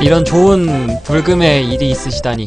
이런 좋은 불금의 일이 있으시다니.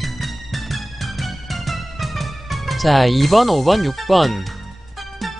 자 2번 5번 6번.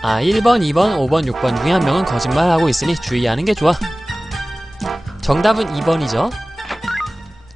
아 1번 2번 5번 6번 중에 한 명은 거짓말하고 있으니 주의하는 게 좋아. 정답은 2번이죠.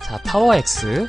자 파워 X.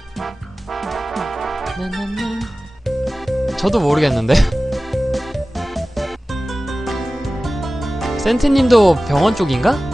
저도 모르겠는데. 센트님도 병원 쪽인가?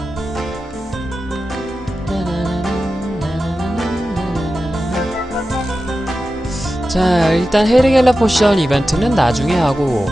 자 일단 헤리겔라 potion 이벤트는 나중에 하고.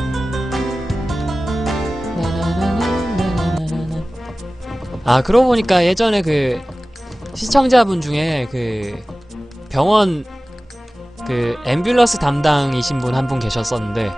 아 그러고 보니까 예전에 그 시청자분 중에 그 병원 그 앰뷸런스 담당이신 분 한 분 계셨었는데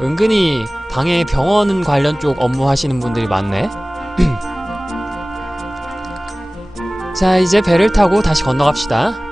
은근히 방에 병원 관련 쪽 업무 하시는 분들이 많네. 자 이제 배를 타고 다시 건너갑시다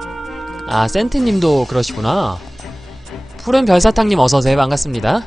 아 센트님도 그러시구나. 푸른 별사탕님 어서오세요. 반갑습니다.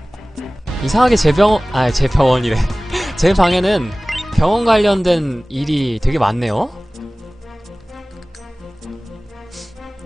이상하게 제 병원 아 제 병원이래. 제 방에는 병원 관련된 일이 되게 많네요.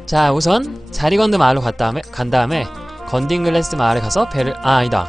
자 우선 자리건드 마을로 갔 다음에, 간 다음에 건딩글래스 마을에 가서 배를 아 아니다.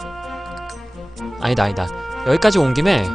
아니다 아니다. 여기까지 온 김에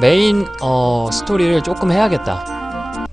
메인 어 스토리를 조금 해야겠다.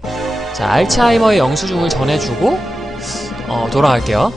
자 알츠하이머의 영수증을 전해주고 어 돌아갈게요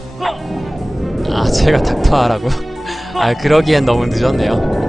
아 제가 닥터하라고 아 그러기엔 너무 늦었네요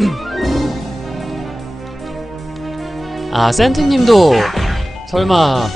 아 센트님도 설마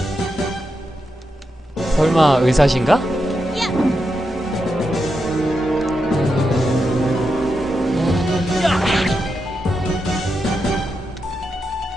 설마 의사신가?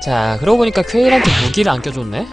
자, 그러고 보니까 퀘일한테 무기를 안 껴줬네?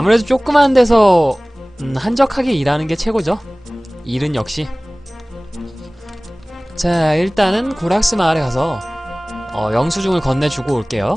아무래도 조그만 데서 음, 한적하게 일하는 게 최고죠. 일은 역시. 자, 일단은 고락스 마을에 가서 어, 영수증을 건네주고 올게요.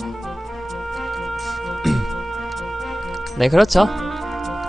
네, 그렇죠.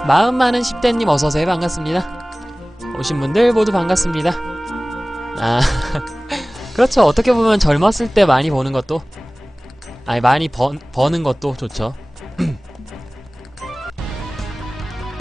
마음 많은 10대님 어서오세요. 반갑습니다. 오신 분들 모두 반갑습니다. 아, 그렇죠. 어떻게 보면 젊었을 때 많이 보는 것도, 아니, 많이 번, 버는 것도 좋죠.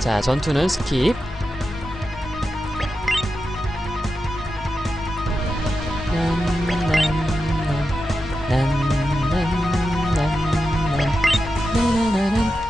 자, 전투는 skip.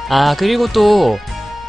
아 그리고 또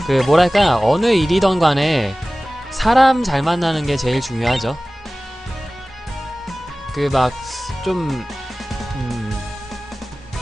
그 뭐랄까 어느 일이던 간에 사람 잘 만나는 게 제일 중요하죠 그 막 좀 음,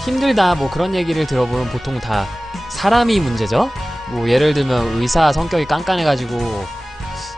힘들다 뭐 그런 얘기를 들어보면 보통 다 사람이 문제죠 뭐 예를 들면 의사 성격이 깐깐해가지고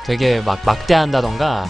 되게 막 막대한다던가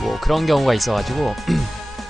뭐 그런 경우가 있어가지고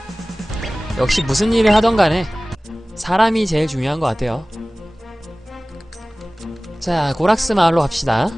역시 무슨 일을 하던 간에 사람이 제일 중요한 것 같아요 자, 고락스 마을로 갑시다.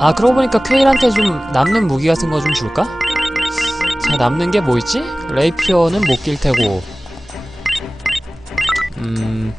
아, 아 그러고 보니까 퀘일한테 좀 남는 무기 같은 거 좀 줄까? 자, 남는 게 뭐 있지? 레이피어는 못 낄 테고 음...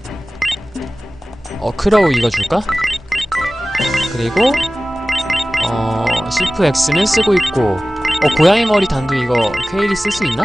어, claw 이거 줄까? 그리고 어... 시프 X는 쓰고 있고 어 고양이 머리 단두 이거 퀘일이 쓸 수 있나?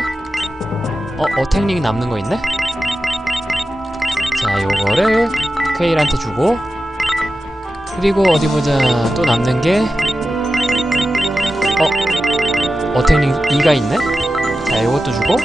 어 attack ring 남는 거 있네? 자 요거를 퀘일한테 주고 그리고 어디 보자. 또 남는 게 어? attack ring 2가 있네? 자 요것도 주고.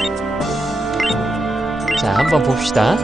자 한번 봅시다.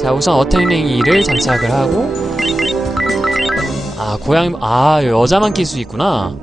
자 우선 attack ring 2를 장착을 하고. 아 고양이 아 여자만 낄 수 있구나.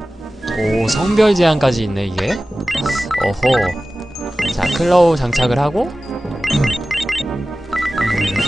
오 성별 제한까지 있네 이게. 어허. 자 claw 장착을 하고. 음,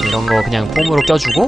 이런 거 그냥 폼으로 껴주고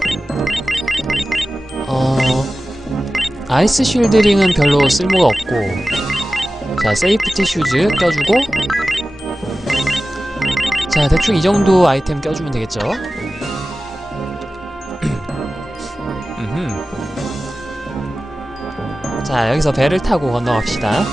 ice shield ring은 별로 쓸모가 없고 자 safety shoes 껴주고 자 대충 이 정도 아이템 껴주면 되겠죠 자 여기서 배를 타고 건너갑시다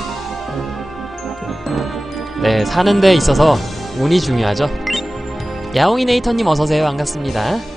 네 사는 데 있어서 운이 중요하죠. 야옹이 네이터님 어서오세요. 반갑습니다.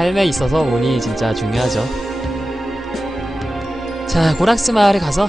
삶에 있어서 운이 진짜 중요하죠. 자, 고락스 마을에 가서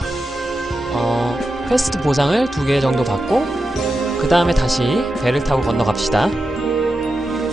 어, 퀘스트 보상을 두 개 정도 받고 그 다음에 다시 배를 타고 건너갑시다.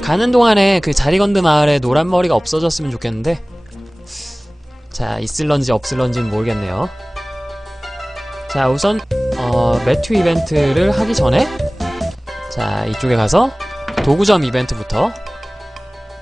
가는 동안에 그 자리건드 마을에 노란 머리가 없어졌으면 좋겠는데 자, 있을런지 없을런지는 모르겠네요. 자, 우선 어, 매튜 이벤트를 하기 전에 자, 이쪽에 가서 도구점 이벤트부터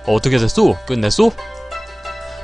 어떻게 됐소? 끝냈소?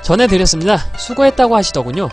전해드렸습니다. 수고했다고 하시더군요.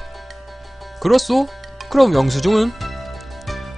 그렇소? 그럼 영수증은?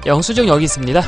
영수증 여기 있습니다.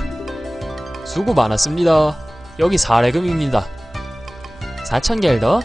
수고 많았습니다. 여기 사례금입니다. 4,000겔더.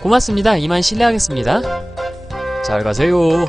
고맙습니다. 이만 실례하겠습니다. 잘 가세요.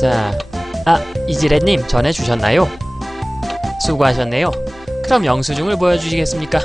자, 아, 이지레님 전해주셨나요? 수고하셨네요. 그럼 영수증을 보여주시겠습니까?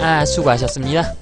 아, 수고하셨습니다.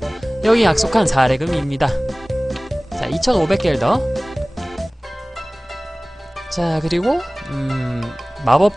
여기 약속한 사례금입니다. 자, 2,500겔더. 자, 그리고 음, 마법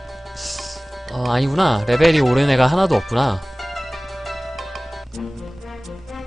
어, 아니구나. 레벨이 오른 애가 하나도 없구나.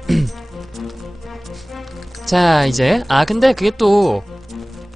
자, 이제 아, 근데 그게 또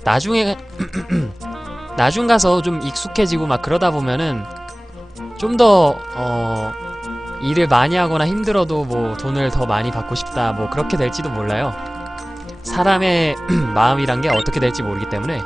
나중에 나중 가서 좀 익숙해지고 막 그러다 보면은 좀더 어, 일을 많이 하거나 힘들어도 뭐 돈을 더 많이 받고 싶다 뭐 그렇게 될지도 몰라요. 사람의 마음이란 게 어떻게 될지 모르기 때문에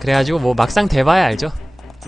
그래가지고 뭐 막상 돼봐야 알죠.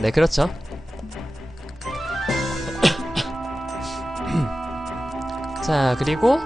네 그렇죠. 자 그리고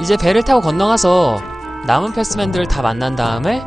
이제 배를 타고 건너가서 남은 패스맨들을 다 만난 다음에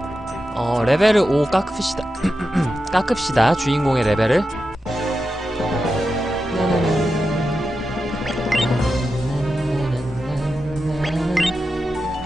어 레벨을 5 깎읍시다 깎읍시다 주인공의 레벨을.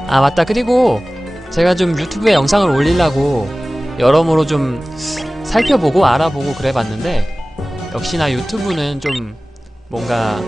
아 맞다. 그리고 제가 좀 유튜브에 영상을 올리려고 여러모로 좀 살펴보고 알아보고 그래봤는데 역시나 유튜브는 좀 뭔가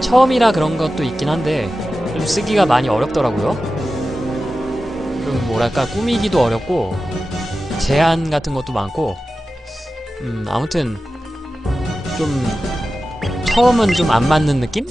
처음이라 그런 것도 있긴 한데 좀 쓰기가 많이 어렵더라고요. 좀 뭐랄까 꾸미기도 어렵고 제한 같은 것도 많고 음 아무튼 좀 처음은 좀 안 맞는 느낌?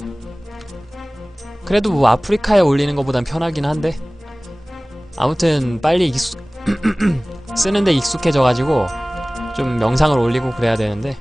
그래도 뭐 아프리카에 올리는 것보단 편하긴 한데 아무튼 빨리 익숙 쓰는데 익숙해져가지고 좀 영상을 올리고 그래야 되는데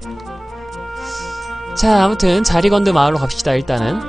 자 아무튼 자리건드 마을로 갑시다 일단은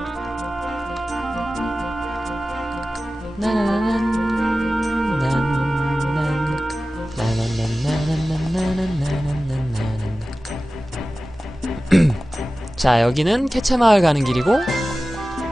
자 여기는 캐체마을 가는 길이고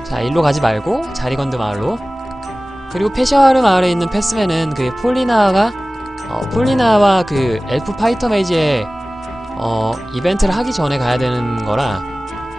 자 일로 가지 말고 자리건드 마을로. 그리고 페샤와르 마을에 있는 패스맨은 그 폴리나가 어, 폴리나와 그 엘프 파이터 메이지의 어, 이벤트를 하기 전에 가야 되는 거라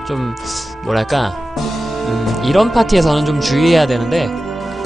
좀 뭐랄까 음, 이런 파티에서는 좀 주의해야 되는데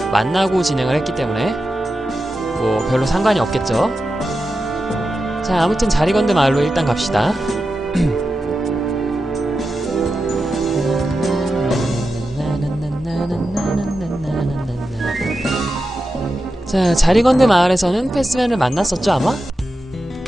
만나고 진행을 했기 때문에 뭐 별로 상관이 없겠죠. 자 아무튼 자리건드 마을로 일단 갑시다 자 자리건드 마을에서는 패스맨을 만났었죠 아마?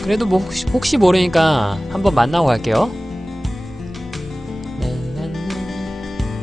그래도 뭐 혹시, 혹시 모르니까 한번 만나고 갈게요.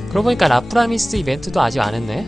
그러고 보니까 라프라미스 이벤트도 아직 안 했네.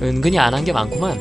은근히 안 한 게 많구만.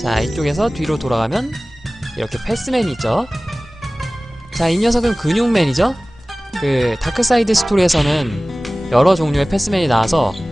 자 이쪽에서 뒤로 돌아가면 이렇게 패스맨이 있죠. 자 이 녀석은 근육맨이죠? 그 Dark Side 스토리에서는 여러 종류의 패스맨이 나와서 어,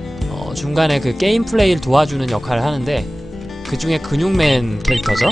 중간에 그 게임 플레이를 도와주는 역할을 하는데 그 중에 근육맨 캐릭터죠?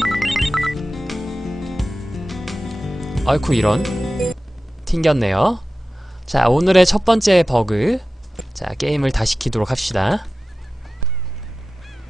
아이쿠 이런. 튕겼네요. 자 오늘의 첫 번째 버그. 자 게임을 다시 키도록 합시다.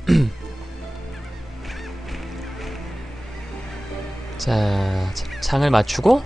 자 창을 맞추고.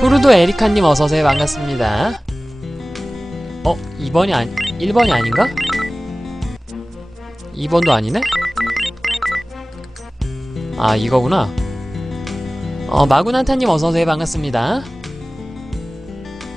후르도 에리카님 어서오세요. 반갑습니다. 어? 2번이 아니 1번이 아닌가? 2번도 아니네? 아 이거구나 어 마구난타님 어서오세요 반갑습니다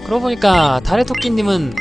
그러고 보니까 다레토끼님은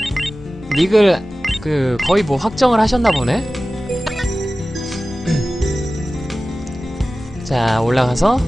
닉을 그 거의 뭐 확정을 하셨나 보네. 자 올라가서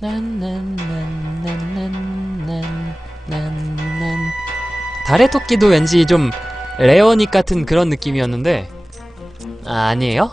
난난난난난난난 달의 토끼도 왠지 좀 레어닉 같은 그런 느낌이었는데 아, 아니에요?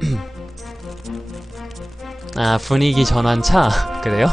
아 분위기 전환차. 그래요?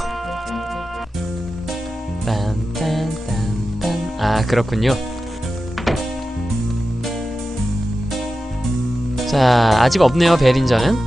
딴딴딴딴. 아 그렇군요. 자 아직 없네요 베린저는.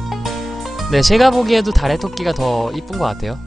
네 제가 보기에도 달의 토끼가 더 이쁜 것 같아요.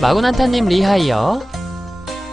마구난타님 리하이어.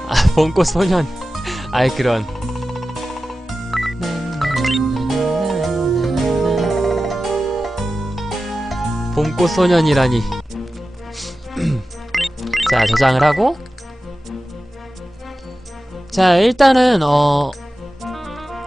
아 봄꽃 소년. 아이 그런 꽃 소년이라니. 자 저장을 하고. 자 일단은 어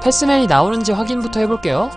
패스맨이 나오는지 확인부터 해볼게요.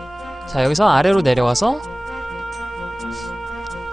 자 여기서 아래로 내려와서.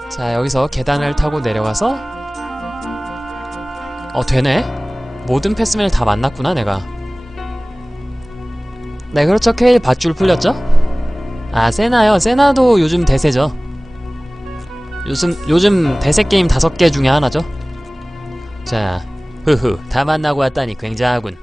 자 여기서 계단을 타고 내려가서. 어 되네. 모든 패스맨을 다 만났구나 내가. 네 그렇죠. 케일 밧줄 풀렸죠? 아 세나요? 세나도 요즘 대세죠 요즘 요즘 대세 게임 다섯 개 중에 하나죠? 자 흐흐 다 만나고 왔다니 굉장하군.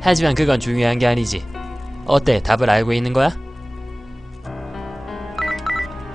하지만 그건 중요한 게 아니지. 어때? 답을 알고 있는 거야?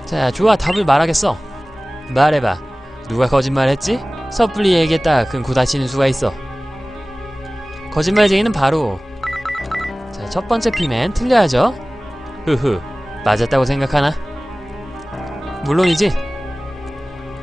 자 좋아. 답을 말하겠어. 말해봐. 누가 거짓말했지? 섣불리 얘기했다. 큰 구다치는 수가 있어. 거짓말쟁이는 바로. 자 첫 번째 피맨 틀려야죠. 흐흐 맞았다고 생각하나? 물론이지.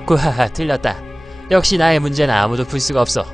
구하하 틀렸다. 역시 나의 문제는 아무도 풀 수가 없어.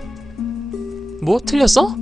뭐? 틀렸어?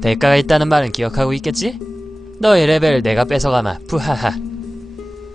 대가가 있다는 말은 기억하고 있겠지? 너의 레벨을 내가 뺏어가마. 푸하하.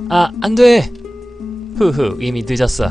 아 안 돼. 후후 이미 늦었어.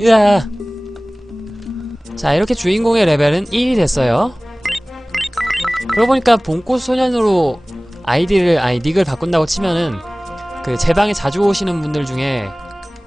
으아. 자 이렇게 주인공의 레벨은 1이 됐어요. 그러고 보니까 봄꽃 소년으로 아이디를 아니 닉을 바꾼다고 치면은 그 제 방에 자주 오시는 분들 중에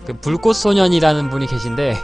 그 불꽃 소년이라는 분이 계신데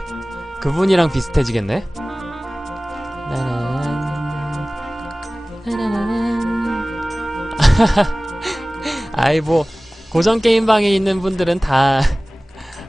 그분이랑 비슷해지겠네 아이 뭐 고전 게임방에 있는 분들은 다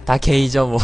다 게이죠 뭐.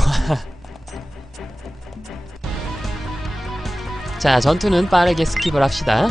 자 전투는 빠르게 skip을 합시다.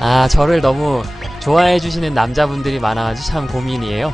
아 저를 너무 좋아해주시는 남자분들이 많아가지고 참 고민이에요.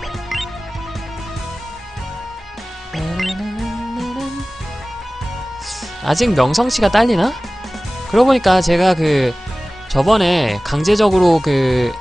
아직 명성치가 딸리나? 그러고 보니까 제가 그 저번에 강제적으로 그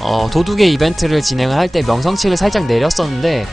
어, 도둑의 이벤트를 진행을 할 때 명성치를 살짝 내렸었는데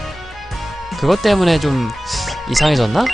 그것 때문에 좀 이상해졌나?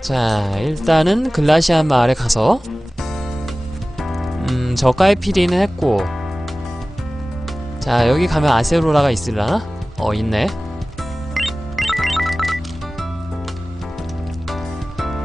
자 일단은 글라시안 마을에 가서 음 저가의 피리는 했고 자 여기 가면 아세로라가 있으려나? 어 있네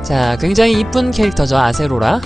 자 굉장히 이쁜 캐릭터죠 아세로라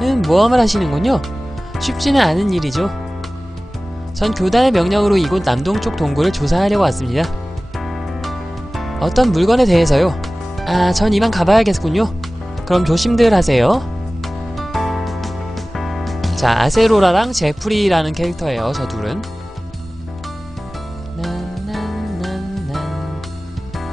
음, 모험을 하시는군요. 쉽지는 않은 일이죠. 전 교단의 명령으로 이곳 남동쪽 동굴을 조사하려고 왔습니다. 어떤 물건에 대해서요? 아, 전 이만 가봐야겠군요. 그럼 조심들 하세요. 자, 아세로라랑 제프리라는 캐릭터예요, 저 둘은.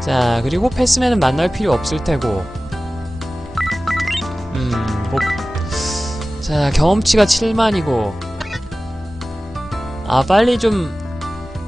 자, 그리고 패스맨은 만날 필요 없을 테고 음, 뭐, 자, 경험치가 7만이고. 아, 빨리 좀,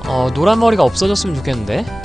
어, 노란 머리가 없어졌으면 좋겠는데?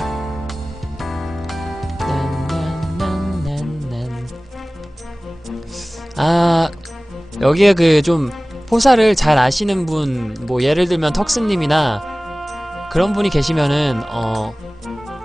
여기에 그 좀, 포사를 잘 아시는 분, 뭐, 예를 들면 턱스님이나, 그런 분이 계시면은, 어,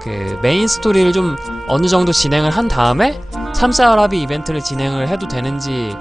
그, 메인 스토리를 좀 어느 정도 진행을 한 다음에, 참사아라비 이벤트를 진행을 해도 되는지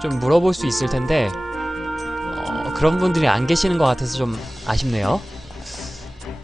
좀 물어볼 수 있을 텐데 어, 그런 분들이 안 계시는 것 같아서 좀 아쉽네요.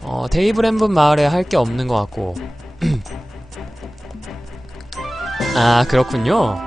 어, 데이브랜분 마을에 할 게 없는 것 같고 아 그렇군요.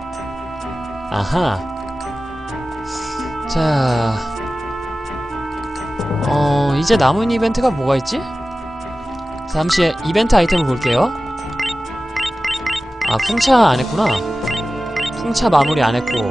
아하 자 어, 이제 남은 이벤트가 뭐가 있지? 자 잠시 이벤트 아이템을 볼게요. 아, 풍차 안 했구나. 풍차 마무리 안 했고.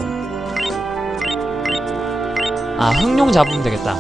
아, 흑룡 잡으면 되겠다.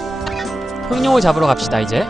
흑룡을 잡으러 갑시다, 이제.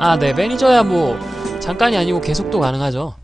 아, 네, 매니저야 뭐, 잠깐이 아니고 계속도 가능하죠.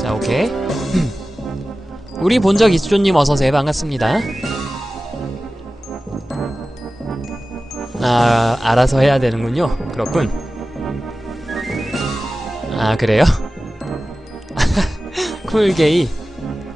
자, 오케이. 우리 본적 있죠님 어서오세요. 반갑습니다. 아, 알아서 해야 되는군요. 그렇군. 아, 그래요? 쿨게이.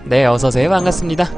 네, 어서오세요. 반갑습니다.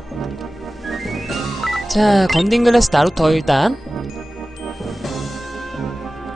자, 건딩글래스 나루터 일단.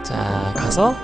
자, 가서.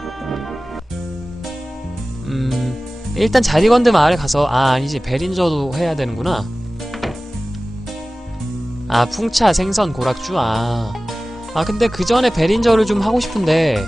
음, 일단 자리건드 마을에 가서, 아, 아니지. 베린저도 해야 되는구나. 아, 풍차, 생선, 고락주, 아. 아, 근데 그 전에 베린저를 좀 하고 싶은데.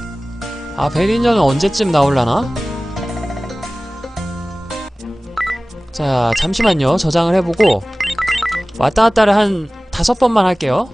아, 베린저는 언제쯤 나올라나? 자, 잠시만요. 저장을 해보고 왔다 갔다를 한 다섯 번만 할게요.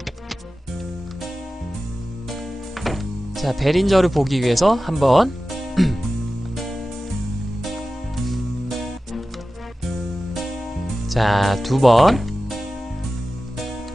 자, 베린저를 보기 위해서 한번 자, 두 번.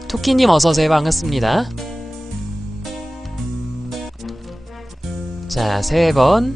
토끼님 어서오세요. 반갑습니다. 자, 세 번.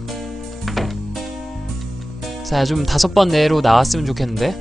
자, 좀 다섯 번 내로 나왔으면 좋겠는데.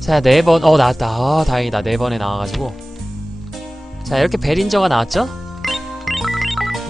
자, 네 번. 어, 나왔다. 아, 다행이다. 네 번에 나와가지고. 자, 이렇게 베린저가 나왔죠?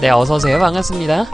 네, 어서오세요. 반갑습니다.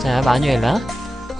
자, 마뉴엘라.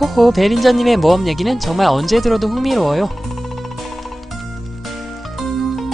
호호, 베린저님의 모험 얘기는 정말 언제 들어도 흥미로워요.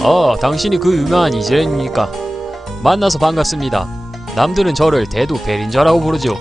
아, 당신이 그 유명한 이재입니까? 만나서 반갑습니다. 남들은 저를 대도 베린저라고 부르죠.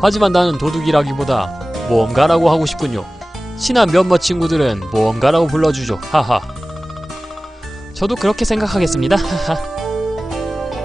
하지만 나는 도둑이라기보다 모험가라고 하고 싶군요. 친한 몇몇 친구들은 모험가라고 불러주죠. 하하. 저도 그렇게 생각하겠습니다.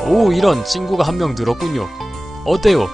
오, 이런 친구가 한 명 늘었군요. 어때요?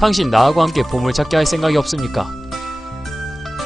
당신 나하고 함께 보물찾기 할 생각이 없습니까?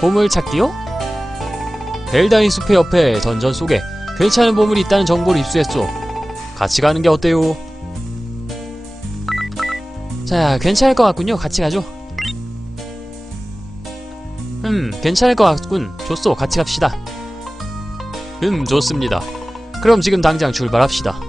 보물찾기요? 벨다인 숲의 옆에 던전 속에 괜찮은 보물이 있다는 정보를 입수했소. 같이 가는 게 어때요? 자, 괜찮을 것 같군요. 같이 가죠. 음, 괜찮을 것 같군. 좋소. 같이 갑시다. 음, 좋습니다. 그럼 지금 당장 출발합시다.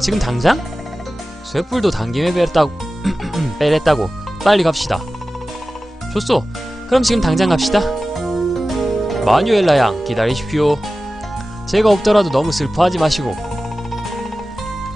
지금 당장? 쇠뿔도 당김에 빼랬다고, 빼랬다고. 빨리 갑시다. 좋소. 그럼 지금 당장 갑시다. 마뉴엘라 양, 기다리십시오. 제가 없더라도 너무 슬퍼하지 마시고.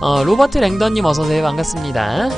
어, 로버트 랭던님 어서오세요. 반갑습니다.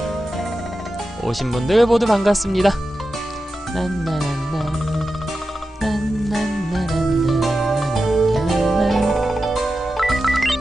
오신 분들 모두 반갑습니다.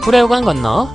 후레오강 건너.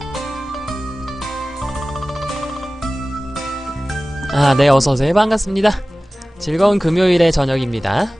아네 어서오세요. 반갑습니다. 즐거운 금요일의 저녁입니다.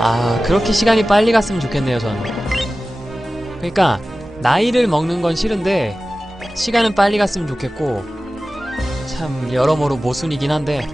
아 그렇게 시간이 빨리 갔으면 좋겠네요 저는. 그러니까 나이를 먹는 건 싫은데 시간은 빨리 갔으면 좋겠고 참 여러모로 모순이긴 한데.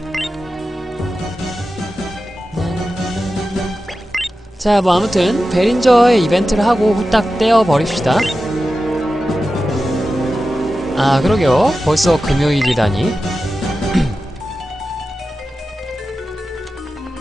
자 뭐 아무튼 베린저의 이벤트를 하고 후딱 떼어버립시다. 아 그러게요. 벌써 금요일이라니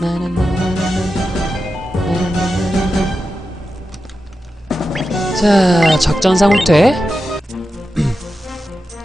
자, 작전상 후퇴.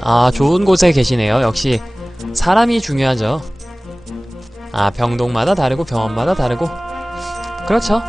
아, 좋은 곳에 계시네요. 역시 사람이 중요하죠. 아, 병동마다 다르고 병원마다 다르고. 그렇죠.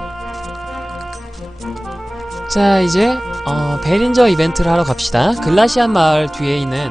자, 이제 어, 베린저 이벤트를 하러 갑시다. 글라시안 마을 뒤에 있는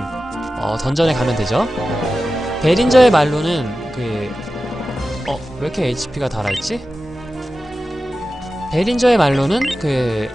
어, 던전에 가면 되죠. 베린저의 말로는 그 어, 왜 이렇게 HP가 달아있지? 베린저의 말로는 그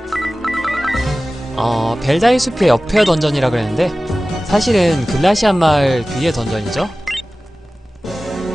어, 벨다이 숲의 옆에 던전이라 그랬는데 사실은 글라시안 마을 뒤에 던전이죠.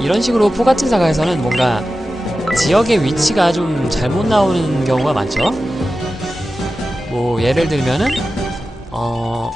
이런 식으로 포 같은 사가에서는 뭔가 지역의 위치가 좀 잘못 나오는 경우가 많죠. 뭐 예를 들면은 어...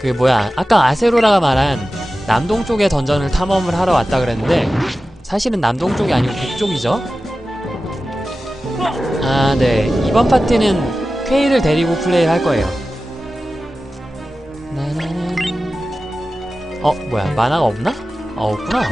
그 뭐야 아까 아세로라가 말한 남동 쪽의 던전을 탐험을 하러 왔다 그랬는데 사실은 남동 쪽이 아니고 북쪽이죠. 아, 네. 이번 파티는 퀘이를 데리고 플레이를 할 거예요. 어, 뭐야. 만화가 없나? 아, 없구나.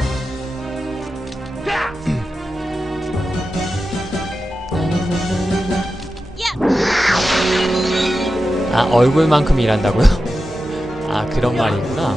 아, 얼굴만큼 일한다고요? 아, 그런 말이구나.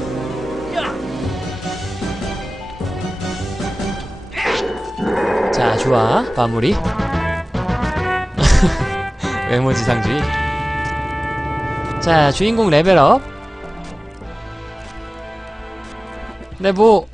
자, 좋아. 마무리. 외모 지상주의. 자, 주인공 레벨업. 근데 뭐,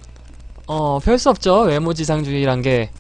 어, 별 수 없죠. 외모 지상주의란 게,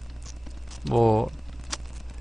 뭐,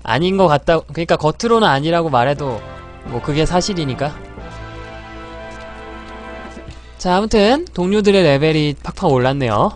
아닌 것 같다. 그러니까 겉으로는 아니라고 말해도, 뭐, 그게 사실이니까. 자, 아무튼, 동료들의 레벨이 팍팍 올랐네요.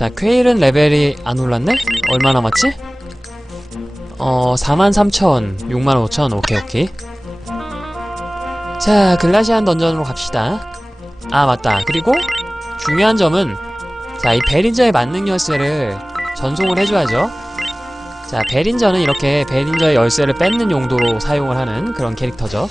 자, 퀘일은 레벨이 안 올랐네? 얼마 남았지? 어, 43,000, 65,000, 오케이, 오케이. 자, 글라시안 던전으로 갑시다. 아, 맞다. 그리고, 중요한 점은, 자, 이 베린저의 만능 열쇠를 전송을 해줘야죠. 자, 베린저는 이렇게 베린저의 열쇠를 뺏는 용도로 사용을 하는 그런 캐릭터죠.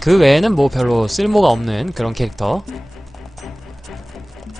그 외에는 뭐 별로 쓸모가 없는 그런 캐릭터.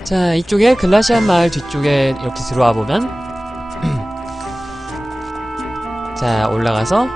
자, 이쪽에 글라시안 마을 뒤쪽에 이렇게 들어와 보면 자, 올라가서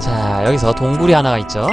자, 여기서 동굴이 하나가 있죠.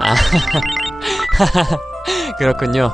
아, 그렇군요.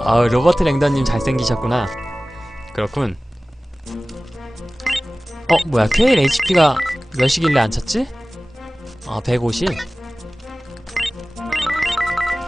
어, 로버트 랭더님 잘생기셨구나. 그렇군. 어, 뭐야, 케일 HP가 몇이길래 안 찼지? 어, 150.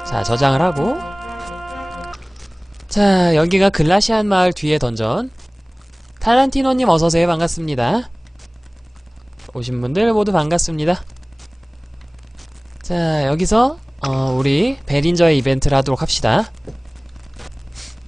자, 저장을 하고 자, 여기가 글라시안 마을 뒤에 던전. 타란티노님 어서오세요. 반갑습니다. 오신 분들 모두 반갑습니다. 자, 여기서, 어, 우리 베린저의 이벤트를 하도록 합시다.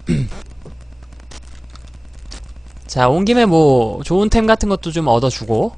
자, 온 김에 뭐, 좋은 템 같은 것도 좀 얻어주고.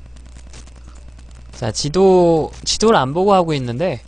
자, 지도, 지도를 안 보고 하고 있는데,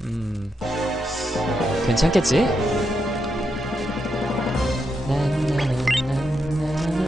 음, 괜찮겠지?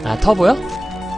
아 터보요?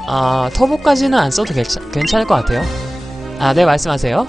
아 터보까지는 안 써도 괜찮, 괜찮을 것 같아요. 아 네 말씀하세요.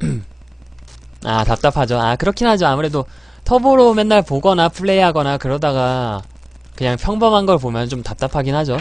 아 답답하죠. 아 그렇긴 하죠. 아무래도 터보로 맨날 보거나 플레이하거나 그러다가 그냥 평범한 걸 보면 좀 답답하긴 하죠.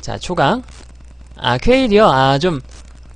자 초강. 아 퀘일이요? 아 좀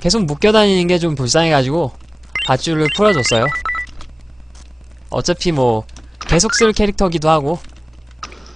계속 묶여다니는 게 좀 불쌍해가지고 밧줄을 풀어줬어요. 어차피 뭐 계속 쓸 캐릭터기도 하고.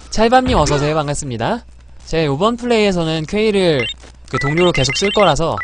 찰밤님 어서오세요. 반갑습니다. 제가 요번 플레이에서는 퀘이를 그 동료로 계속 쓸 거라서.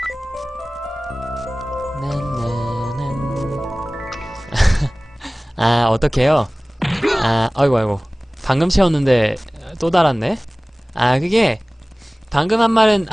아 어떡해요? 아 아이고 아이고. 방금 채웠는데 또 달았네? 아 그게 방금 한 말은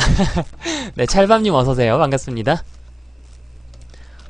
네 찰밤님 어서오세요. 반갑습니다.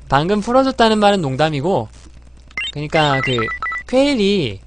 방금 풀어줬다는 말은 농담이고 그니까 그 퀘일이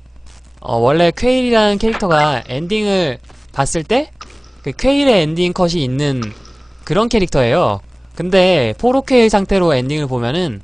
어, 원래 퀘일이라는 캐릭터가 엔딩을 봤을 때 그 퀘일의 엔딩 컷이 있는 그런 캐릭터예요. 근데 포로 퀘일 상태로 엔딩을 보면은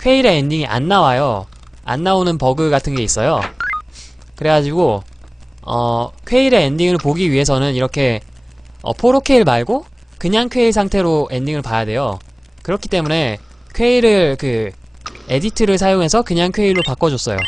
퀘일의 엔딩이 안 나와요. 안 나오는 버그 같은 게 있어요. 그래가지고 어 퀘일의 엔딩을 보기 위해서는 이렇게 어, 포로 퀘일 말고 그냥 퀘일 상태로 엔딩을 봐야 돼요. 그렇기 때문에 퀘일을 그 edit를 사용해서 그냥 퀘일로 바꿔줬어요.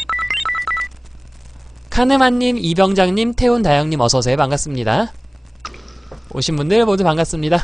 카네만님, 이병장님, 태훈다영님 어서오세요. 반갑습니다. 오신 분들 모두 반갑습니다.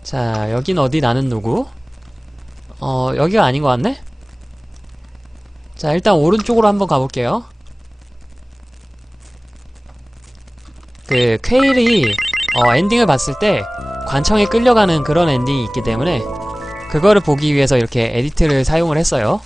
자, 여긴 어디 나는 누구? 어, 여기가 아닌 것 같네? 자, 일단 오른쪽으로 한번 가볼게요. 그, 퀘일이, 어, 엔딩을 봤을 때, 관청에 끌려가는 그런 엔딩이 있기 때문에, 그거를 보기 위해서 이렇게 edit를 사용을 했어요.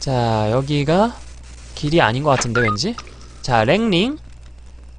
자, 여기가 길이 아닌 것 같은데, 왠지? 자, 랭링.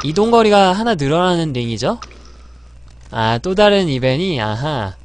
이동거리가 하나 늘어나는 링이죠? 아, 또 다른 이벤이, 아하.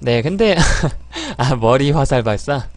네, 근데, 아, 머리 화살 발사?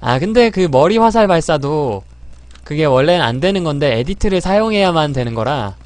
아, 근데 그 머리 화살 발사도, 그게 원래는 안 되는 건데, edit를 사용해야만 되는 거라,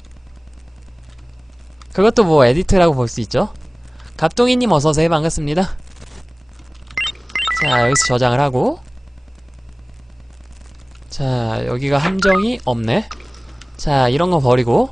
그것도 뭐 edit라고 볼 수 있죠? 갑동이님 어서오세요 반갑습니다 자 여기서 저장을 하고. 자 여기가 함정이 없네. 자 이런거 버리고.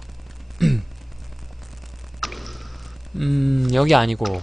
음 여기 아니고.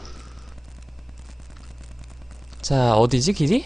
자 어디지 길이?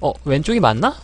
어 왼쪽이 맞나?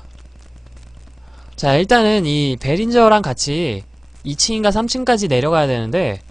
자 일단은 이 베린저랑 같이 2층인가 3층까지 내려가야 되는데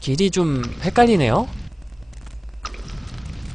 길이 좀 헷갈리네요.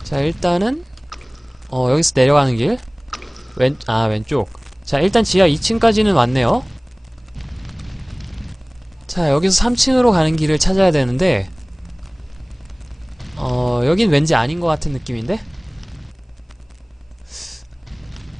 자 일단은 어 여기서 내려가는 길. 왼, 아 왼쪽. 자 일단 지하 2층까지는 왔네요. 자 여기서 3층으로 가는 길을 찾아야 되는데 어 여긴 왠지 아닌 것 같은 느낌인데?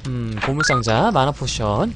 음 보물상자 mana potion.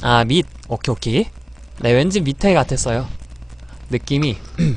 아 밑. 오케이 오케이. 네 왠지 밑에 같았어요. 느낌이.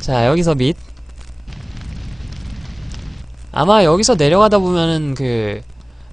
자 여기서 밑 아마 여기서 내려가다 보면은 그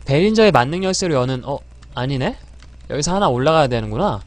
베린저의 만능 열쇠로 여는 어 아니네? 여기서 하나 올라가야 되는구나.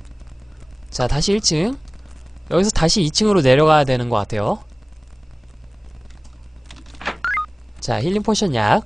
자 다시 1층. 여기서 다시 2층으로 내려가야 되는 것 같아요. 자 healing potion 약.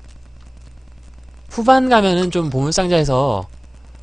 후반 가면은 좀 보물상자에서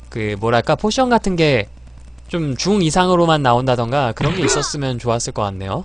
그 뭐랄까 potion 같은 게 좀 중 이상으로만 나온다던가 그런 게 있었으면 좋았을 것 같네요.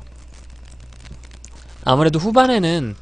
아무래도 후반에는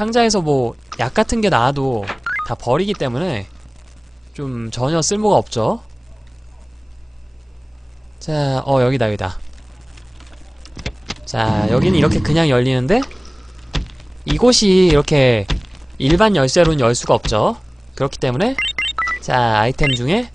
상자에서 뭐 약 같은 게 나와도 다 버리기 때문에 좀 전혀 쓸모가 없죠. 자, 어 여기다 여기다. 자 여기는 이렇게 그냥 열리는데 이곳이 이렇게 일반 열쇠로는 열 수가 없죠. 그렇기 때문에 자 아이템 중에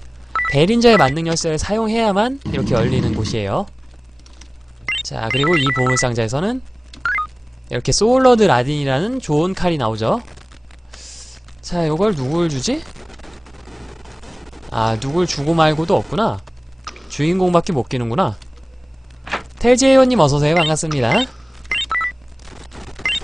베린저의 만능 열쇠를 사용해야만 이렇게 열리는 곳이에요. 자 그리고 이 보물상자에서는 이렇게 소울러드 라딘이라는 좋은 칼이 나오죠. 자 요걸 누굴 주지? 아 누굴 주고 말고도 없구나. 주인공밖에 못 끼는구나. 텔지혜원님 어서오세요. 반갑습니다.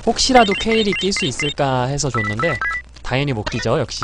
혹시라도 케일이 낄 수 있을까 해서 줬는데 당연히 못 끼죠 역시.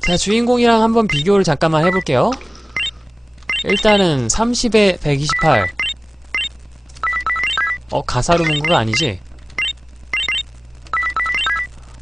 자 주인공이랑 한번 비교를 잠깐만 해볼게요. 일단은 30에 128 어 가사루 문구가 아니지?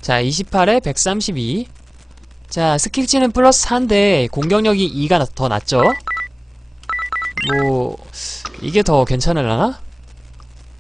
자 28에 132 자 skill치는 플러스 4인데 공격력이 2가 더 낮죠? 뭐 이게 더 괜찮을라나?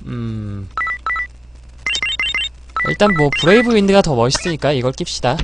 음. 일단 뭐 Brave Wind가 더 멋있으니까 이걸 낍시다.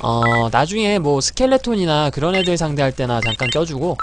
어 나중에 뭐 skeleton이나 그런 애들 상대할 때나 잠깐 껴주고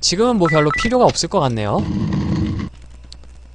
지금은 뭐 별로 필요가 없을 것 같네요.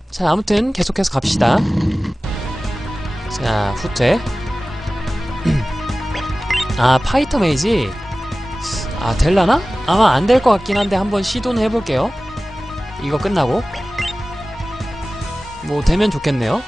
자 아무튼 계속해서 갑시다. 자 후퇴. 아 fighter mage. 아 될라나? 아마 안 될 것 같긴 한데 한번 시도는 해볼게요. 이거 끝나고. 뭐 되면 좋겠네요.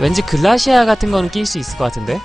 왠지 글라시아 같은 거는 낄 수 있을 것 같은데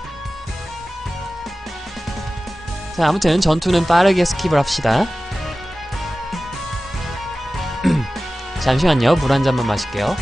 자 아무튼 전투는 빠르게 skip을 합시다. 잠시만요. 물 한 잔만 마실게요.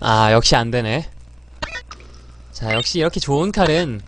아 역시 안되네. 자 역시 이렇게 좋은 칼은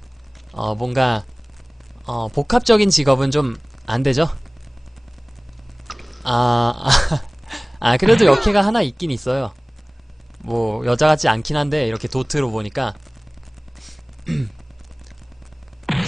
어 뭔가 어 복합적인 직업은 좀 안되죠 아, 아, 아 그래도 역해가 하나 있긴 있어요. 뭐 여자 같지 않긴 한데 이렇게 도트로 보니까.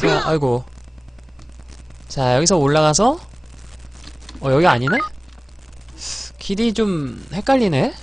자 아이고. 자 여기서 올라가서 어 여기 아니네? 길이 좀 헷갈리네?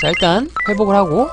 자 일단 회복을 하고.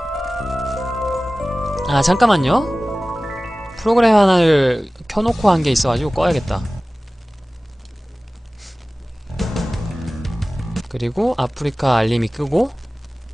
아 잠깐만요. 프로그램 하나를 켜놓고 한 게 있어가지고 꺼야겠다 그리고 아프리카 알림이 끄고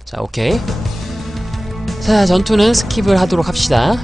자 오케이 자 전투는 skip을 하도록 합시다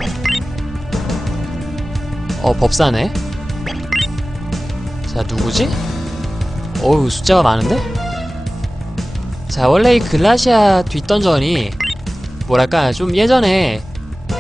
어 법사네 자 누구지? 어우 숫자가 많은데? 자 원래 이 글라시아 뒷던전이 뭐랄까 좀 예전에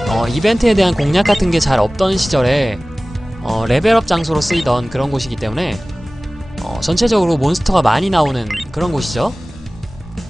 어, 이벤트에 대한 공략 같은 게 잘 없던 시절에 어, level up 장소로 쓰이던 그런 곳이기 때문에 어, 전체적으로 몬스터가 많이 나오는 그런 곳이죠.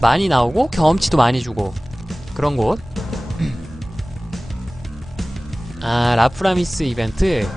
많이 나오고 경험치도 많이 주고 그런 곳. 아 라프라미스 이벤트.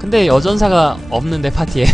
근데 여전사가 없는데 파티에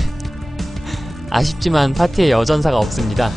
아쉽지만 파티에 여전사가 없습니다.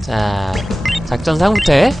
자 작전 상부태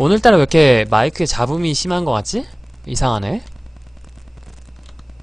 오늘따라 왜 이렇게 마이크에 잡음이 심한 것 같지? 이상하네.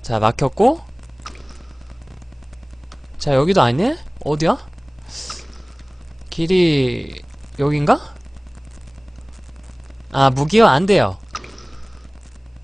자, 막혔고. 자, 여기도 아니네? 어디야? 길이, 여긴가? 아, 무기화 안 돼요.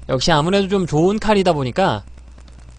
역시 아무래도 좀 좋은 칼이다 보니까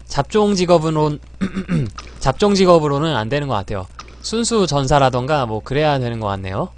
잡종 직업으로, 잡종 직업으로는 안 되는 것 같아요. 순수 전사라던가 뭐 그래야 되는 것 같네요.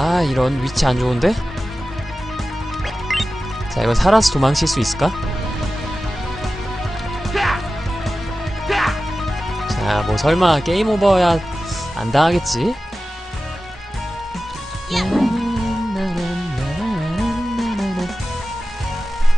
아 이런 위치 안 좋은데? 자 이거 살아서 도망칠 수 있을까? 자 뭐 설마 게임 오버야 안 당하겠지?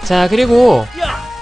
자 그리고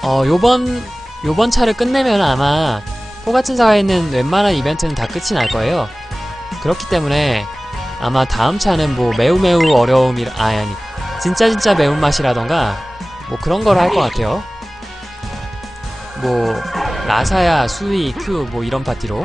어 요번 요번 차를 끝내면 아마 포같은 사가 있는 웬만한 이벤트는 다 끝이 날 거예요. 그렇기 때문에 아마 다음 차는 뭐 매우 매우 어려움이 아니 아니 진짜 진짜 매운맛이라던가 뭐 그런 걸 할 것 같아요. 뭐 라사야, 수위, 큐 뭐 이런 파티로.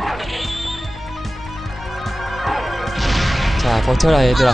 자 버텨라 얘들아.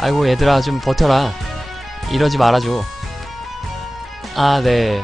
아이고 얘들아 좀 버텨라. 이러지 말아줘. 아 네.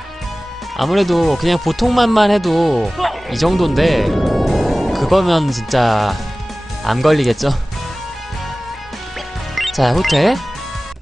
아무래도 그냥 보통만만 해도 이 정도인데 그거면 진짜 안 걸리겠죠? 자 후퇴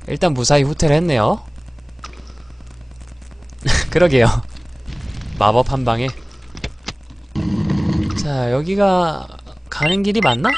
일단 무사히 후퇴를 했네요. 그러게요. 마법 한 방에. 자 여기가 가는 길이 맞나?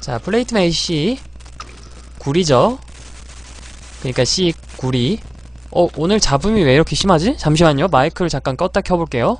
자 플레이트메이 C. 구리죠? 그니까 C 구리 어 오늘 잡음이 왜 이렇게 심하지? 잠시만요 마이크를 잠깐 껐다 켜볼게요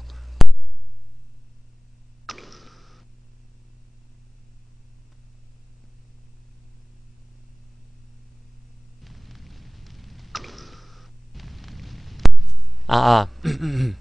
아, 아.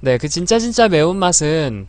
네, 그 진짜 진짜 매운맛은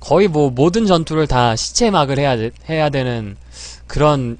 거의 뭐 모든 전투를 다 시체막을 해야, 되- 해야 되는 그런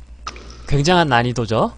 굉장한 난이도죠.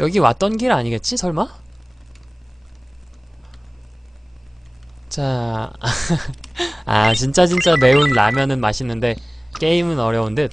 여기 왔던 길 아니겠지? 설마? 자, 아 진짜 진짜 매운 라면은 맛있는데 게임은 어려운 듯.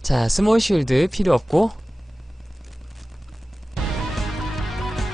자, small shield 필요 없고.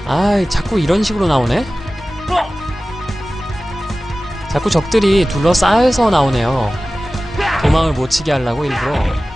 아, 자꾸 이런 식으로 나오네. 자꾸 적들이 둘러싸여서 나오네요. 도망을 못 치게 하려고 일부러.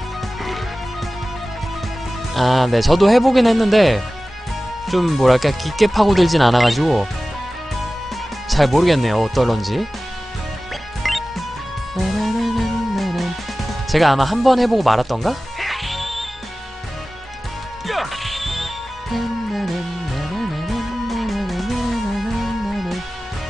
아, 네, 저도 해보긴 했는데 좀 뭐랄까 깊게 파고들진 않아가지고 잘 모르겠네요 어떨런지. 제가 아마 한 번 해보고 말았던가?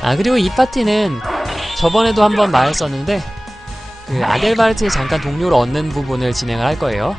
아 그리고 이 파티는 저번에도 한번 말했었는데 그 아델바르트의 잠깐 동료를 얻는 부분을 진행을 할 거예요.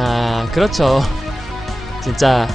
아 그렇죠. 진짜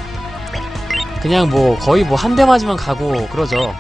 그냥 뭐 거의 뭐 한 대 맞으면 가고 그러죠.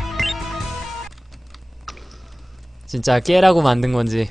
진짜 깨라고 만든 건지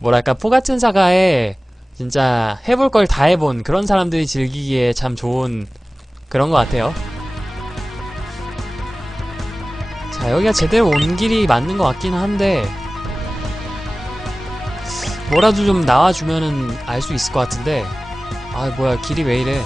뭐랄까 포 같은 사가에 진짜 해볼 걸 다 해본 그런 사람들이 즐기기에 참 좋은 그런 것 같아요. 자 여기가 제대로 온 길이 맞는 것 같긴 한데 뭐라도 좀 나와주면은 알 수 있을 것 같은데 아 뭐야 길이 왜 이래?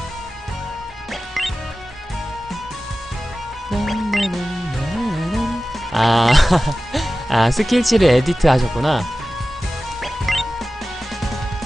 아, 아 skill치를 edit 하셨구나.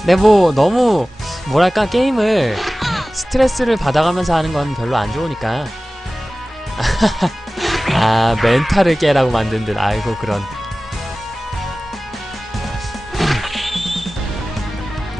네뭐 너무 뭐랄까 게임을 스트레스를 받아가면서 하는 건 별로 안 좋으니까. 아 멘탈을 깨라고 만든 듯. 아이고 그런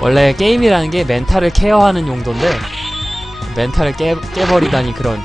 원래 게임이라는 게 멘탈을 케어하는 용도인데 멘탈을 깨, 깨버리다니 그런.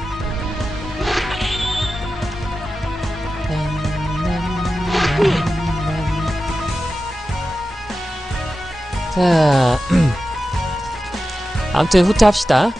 자 아무튼 후퇴합시다.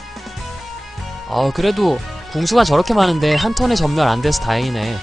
어 그래도 궁수가 저렇게 많은데 한 턴에 전멸 안 돼서 다행이네.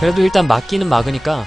그래도 일단 막기는 막으니까.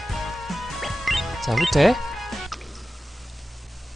자 후퇴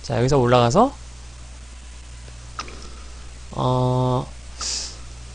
자 여기서 올라가서 어...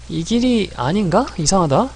이 길이 아닌가? 이상하다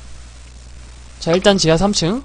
자 일단 지하 3층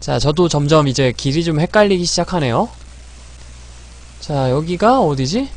자 저도 점점 이제 길이 좀 헷갈리기 시작하네요 자 여기가 어디지?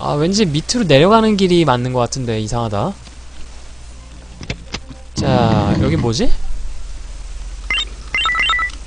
아 왠지 밑으로 내려가는 길이 맞는 것 같은데 이상하다 자 여기 뭐지?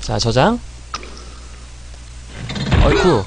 자 저장 어이쿠.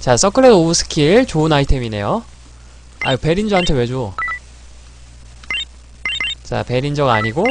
자 Circlet of Skill 좋은 아이템이네요. 아유 베린저한테 왜 줘? 자 베린저가 아니고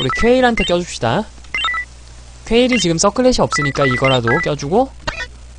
우리 퀘일한테 껴줍시다. 퀘일이 지금 서클렛이 없으니까 이거라도 껴주고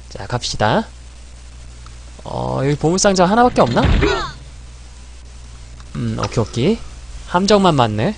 자 갑시다. 어 여기 보물상자 하나밖에 없나? 음 오케이 오케이. 함정만 맞네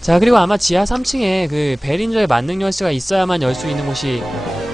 자 그리고 아마 지하 3층에 그 베린저의 만능 열쇠가 있어야만 열 수 있는 곳이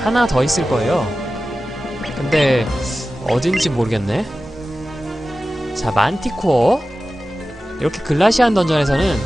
하나 더 있을 거예요. 근데 어딘지 모르겠네. 자 만티코어. 이렇게 글라시안 던전에서는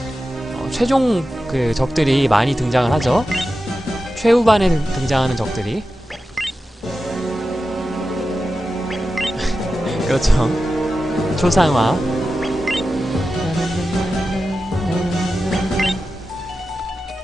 어, 최종 그 적들이 많이 등장을 하죠. 최후반에 등- 등장하는 적들이. 그렇죠. 초상화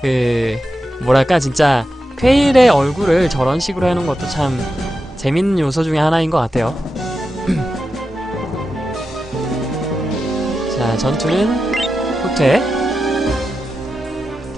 그 뭐랄까 진짜 퀘일의 얼굴을 저런 식으로 해놓은 것도 참 재밌는 요소 중에 하나인 것 같아요. 자, 전투는 후퇴.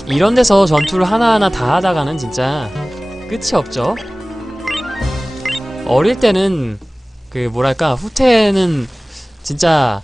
이런 데서 전투를 하나하나 다 하다가는 진짜 끝이 없죠. 어릴 때는 그 뭐랄까 후퇴는 진짜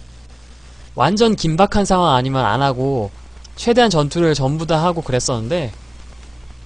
완전 긴박한 상황 아니면 안 하고 최대한 전투를 전부 다 하고 그랬었는데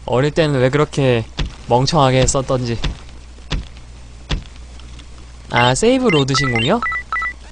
어릴 때는 왜 그렇게 멍청하게 했었던지. 아 save load 신공이요?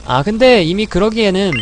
아 근데 이미 그러기에는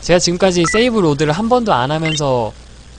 제가 지금까지 save load를 한 번도 안 하면서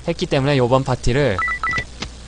했기 때문에 요번 파티를.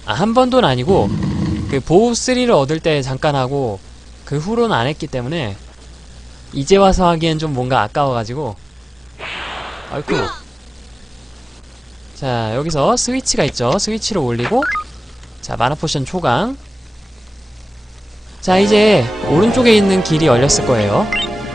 아 한 번도는 아니고 그 bow 3를 얻을 때 잠깐 하고 그 후로는 안 했기 때문에 이제 와서 하기엔 좀 뭔가 아까워가지고. 아이쿠 자 여기서 스위치가 있죠. 스위치를 올리고 자 마나포션 초강. 자 이제 오른쪽에 있는 길이 열렸을 거예요.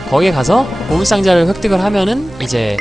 거기에 가서 보물상자를 획득을 하면은 이제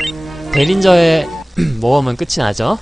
베린저의 모험은 끝이 나죠.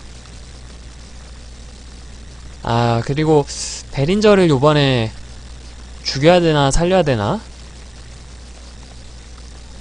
아 그리고 베린저를 요번에 죽여야 되나 살려야 되나?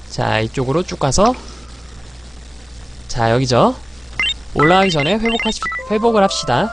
자 이쪽으로 쭉 가서 자 여기죠 올라가기 전에 회복하시, 회복을 합시다.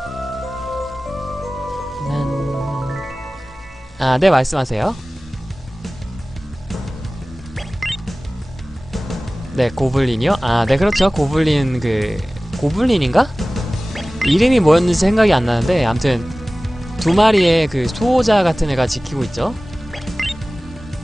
아, 네, 말씀하세요. 네, 고블린이요? 아, 네, 그렇죠. 고블린, 그, 고블린인가? 이름이 뭐였는지 생각이 안 나는데, 암튼, 두 마리의 그 수호자 같은 애가 지키고 있죠.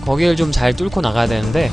거기를 좀 잘 뚫고 나가야 되는데,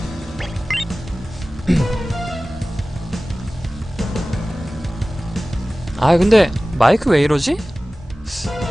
아 근데 마이크 왜 이러지?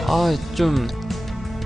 아 좀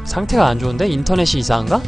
상태가 안 좋은데? 인터넷이 이상한가?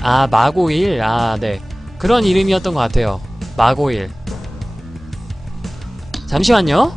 아 마고일 아 네 그런 이름이었던 것 같아요 마고일 잠시만요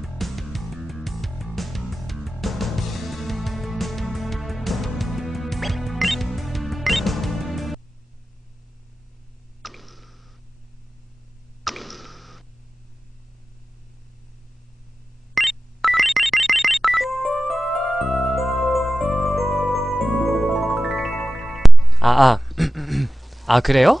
아, 그래요?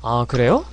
아, 그래요?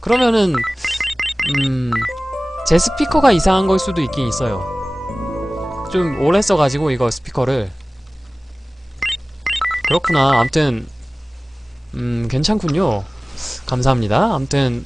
그러면은, 음, 제 스피커가 이상한 걸 수도 있긴 있어요. 좀 오래 써가지고, 이거 스피커를. 그렇구나. 암튼, 음, 괜찮군요. 감사합니다. 암튼,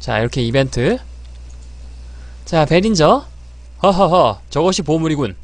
자, 이렇게 이벤트. 자, 베린저. 허허허, 저것이 보물이군.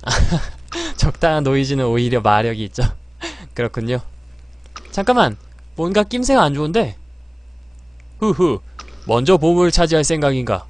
적당한 노이즈는 오히려 마력이 있죠. 그렇군요. 잠깐만, 뭔가 낌새가 안 좋은데? 후후. 먼저 보물을 차지할 생각인가?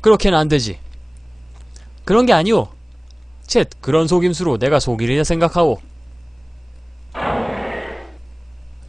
그렇게는 안 되지. 그런 게 아니오. 쳇, 그런 속임수로 내가 속이리냐 생각하오.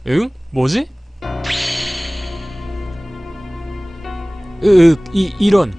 응? 뭐지? 으, 이, 이런.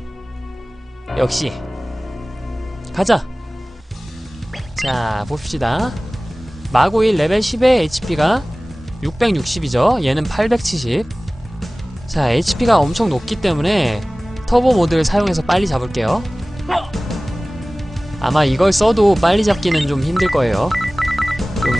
역시. 가자. 자, 봅시다. 마고일 레벨 10의 HP가 660이죠. 얘는 870. 자, HP가 엄청 높기 때문에 터보 모드를 사용해서 빨리 잡을게요. 아마 이걸 써도 빨리 잡기는 좀 힘들 거예요. 좀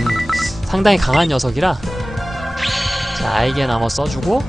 상당히 강한 녀석이라. 자, 아이겐 아머 써주고.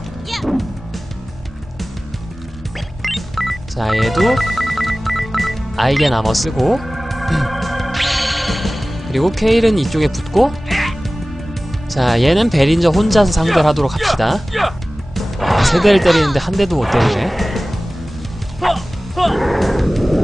자, 얘도 아이겐 아머 쓰고. 그리고 케일은 이쪽에 붙고. 자, 얘는 베린저 혼자서 상대를 하도록 합시다. 와, 세 대를 때리는데 한 대도 못 때리네.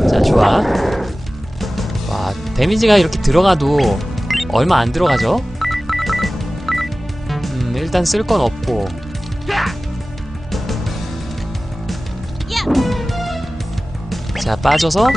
자, 좋아. 와, 데미지가 이렇게 들어가도 얼마 안 들어가죠? 음, 일단 쓸 건 없고. 자, 빠져서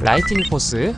Lightning Force.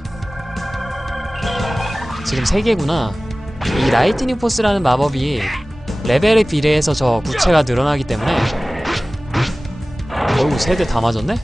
지금 3개구나. 이 Lightning Force라는 마법이 레벨에 비례해서 저 구체가 늘어나기 때문에 어이구 세대 다 맞았네?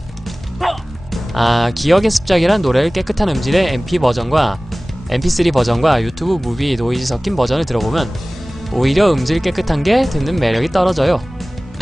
아 기억의 습작이란 노래를 깨끗한 음질의 MP 버전과 MP3 버전과 유튜브 movie noise 섞인 버전을 들어보면 오히려 음질 깨끗한 게 듣는 매력이 떨어져요.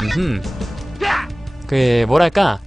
음흠. 그 뭐랄까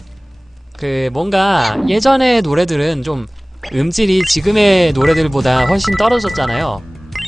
그 뭔가 예전의 노래들은 좀 음질이 지금의 노래들보다 훨씬 떨어졌잖아요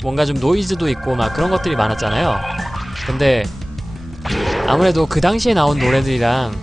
뭔가 좀 노이즈도 있고 막 그런 것들이 많았잖아요. 근데 아무래도 그 당시에 나온 노래들이랑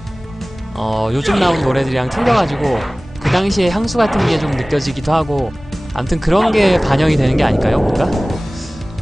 어 요즘 나온 노래들이랑 틀려가지고 그 당시에 향수 같은 게 좀 느껴지기도 하고 아무튼 그런 게 반영이 되는 게 아닐까요 뭔가?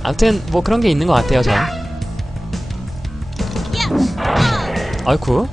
아무튼 뭐 그런 게 있는 것 같아요 전. 아이쿠.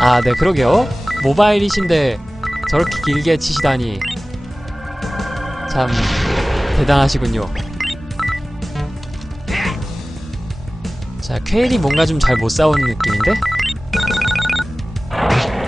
아 네 그러게요. 모바일이신데 저렇게 길게 치시다니. 참 대단하시군요 자, 퀘일이 뭔가 좀 잘 못 싸우는 느낌인데?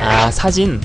아, 사진.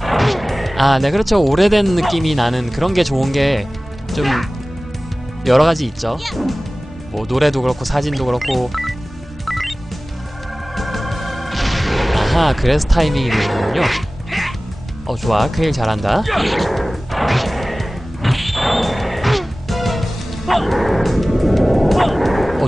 아, 네, 그렇죠. 오래된 느낌이 나는 그런 게 좋은 게 좀 여러 가지 있죠. 뭐, 노래도 그렇고, 사진도 그렇고. 아하, 그래서 타이밍이 되는군요. 어, 좋아. 퀘일 잘한다.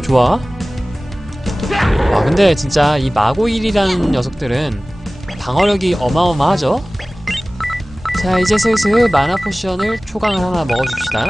어, 좋아. 와 근데 진짜 이 마고일이라는 녀석들은 방어력이 어마어마하죠? 자 이제 슬슬 mana potion을 초강을 하나 먹어줍시다.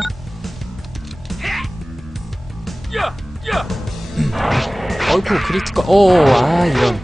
어이쿠 critical 오아 이런.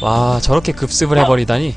와 저렇게 급습을 해버리다니.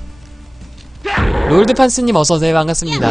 롤드판스님 어서오세요. 반갑습니다.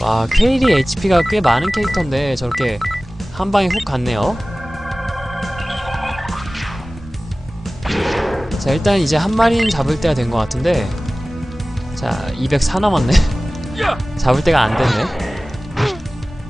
와 케일이 HP가 꽤 많은 캐릭터인데 저렇게 한 방에 훅 갔네요. 자 일단 이제 한 마리는 잡을 때가 된 것 같은데 자 204 남았네. 잡을 때가 안 됐네.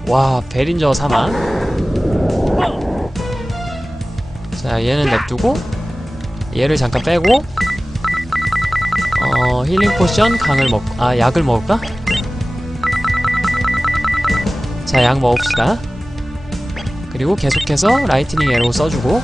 와 베린저 사망. 자 얘는 냅두고 얘를 잠깐 빼고 어 healing potion 강을 먹.. 아 약을 먹을까? 자 약 먹읍시다 그리고 계속해서 Lightning Arrow 써주고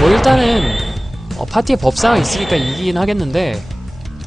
뭐 일단은 어, 파티에 법사가 있으니까 이기긴 하겠는데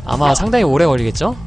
아마 상당히 오래 걸리겠죠?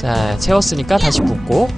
자 채웠으니까 다시 붙고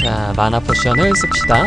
자 mana potion을 씁시다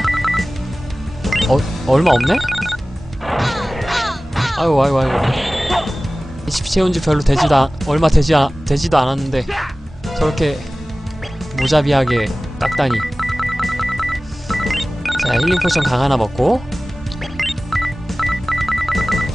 어? 얼마 없네? 아이고 아이고 아이고 HP 채운 지 별로 되지도 안, 얼마 되지, 아, 되지도 않았는데 저렇게 무자비하게 깎다니. 자 healing potion 강 하나 먹고.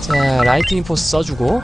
자 Lightning Force 써주고.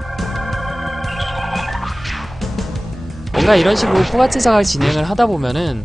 뭔가 이런 식으로 Forgotten Saga 진행을 하다 보면은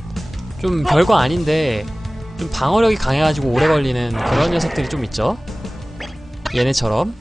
좀 별거 아닌데 좀 방어력이 강해가지고 오래 걸리는 그런 녀석들이 좀 있죠. 얘네처럼.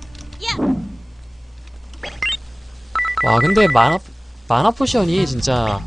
와 근데 mana mana potion이 진짜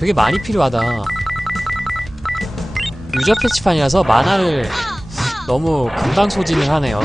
되게 많이 필요하다. user patch판이라서 mana를 너무 금방 소진을 하네요.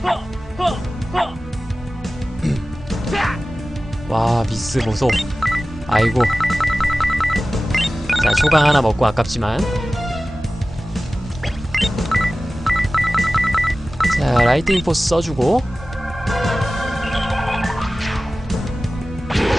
와 미스 보소. 아이고. 자 초강 하나 먹고 아깝지만. 자 Lightning Force 써주고.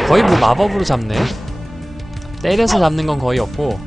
거의 뭐 마법으로 잡네 때려서 잡는 건 거의 없고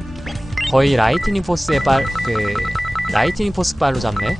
거의 Lightning Force의 빨, 그 Lightning Force 빨로 잡네.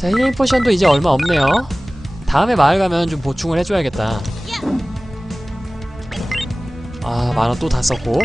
자 healing potion도 이제 얼마 없네요. 다음에 마을 가면 좀 보충을 해줘야겠다. 아 mana 또 다 썼고.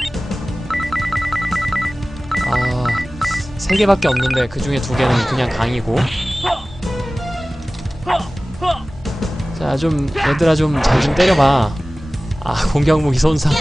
아... 세 개밖에 없는데 그 중에 두 개는 그냥 강이고. 자 좀 얘들아 좀 잘좀 때려봐 아 공격무기 손상.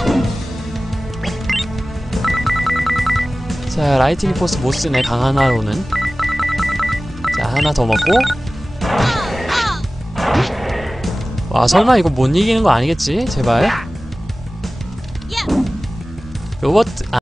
자 Lightning Force 못쓰네 강하나로는. 자 하나 더 먹고. 와 설마 이거 못 이기는 거 아니겠지? 제발. 로버트 아